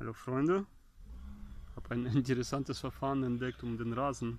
Hallo Freunde, habe ein interessantes Verfahren entdeckt, um den Rasen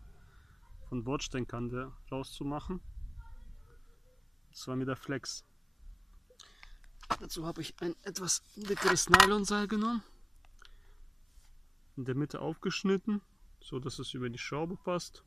von Bordsteinkante rauszumachen. Und zwar mit der Flex. Dazu habe ich ein etwas dickeres Nylonseil genommen, in der Mitte aufgeschnitten, so dass es über die Schraube passt,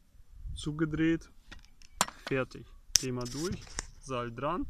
zugedreht, fertig. Thema durch, Seil dran.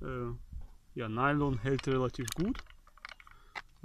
Äh, ja, Nylon hält relativ gut.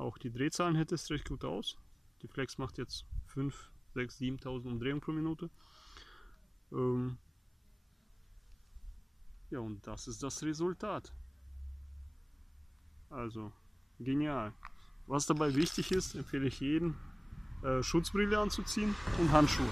Auch die Drehzahlen hält es recht gut aus. Die Flex macht jetzt 5, 6, 7.000 Umdrehungen pro Minute. Ähm ja, und das ist das Resultat. Also, genial. Was dabei wichtig ist, empfehle ich jedem, äh, Schutzbrille anzuziehen und Handschuhe.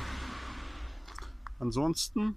Ansonsten,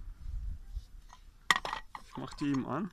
ich mache die eben an.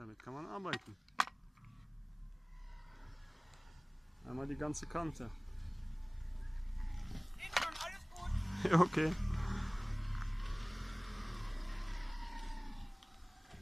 Damit kann man arbeiten. Einmal die ganze Kante. Geht schon, alles gut. Okay.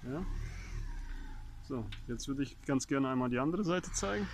Ja. So, jetzt würde ich ganz gerne einmal die andere Seite zeigen.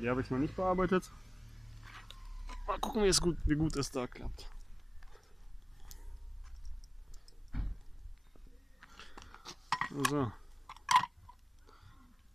Die habe ich noch nicht bearbeitet. Mal gucken, wie, es gut, wie gut es da klappt. So.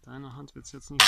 Deine Hand wird es jetzt nicht.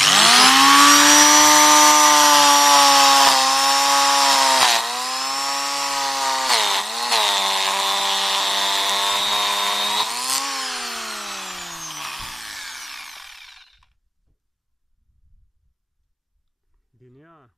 Genial.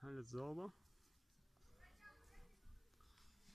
Alles sauber.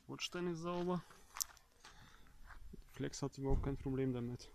Rutschstein ist sauber. Flex hat überhaupt kein Problem damit.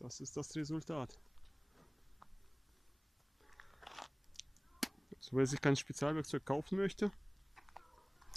Das ist das Resultat. So, wer sich kein Spezialwerkzeug kaufen möchte,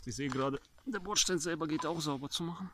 ich sehe gerade, der Bordstein selber geht auch sauber zu machen.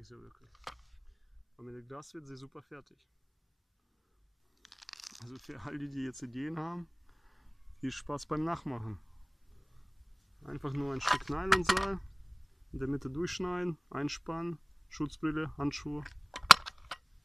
Nicht so wirklich. Aber mit dem Glas wird sie super fertig. Also für all die, die jetzt Ideen haben, viel Spaß beim Nachmachen. Einfach nur ein Stück Nylonseil in der Mitte durchschneiden, einspannen, Schutzbrille, Handschuhe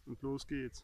und los geht's.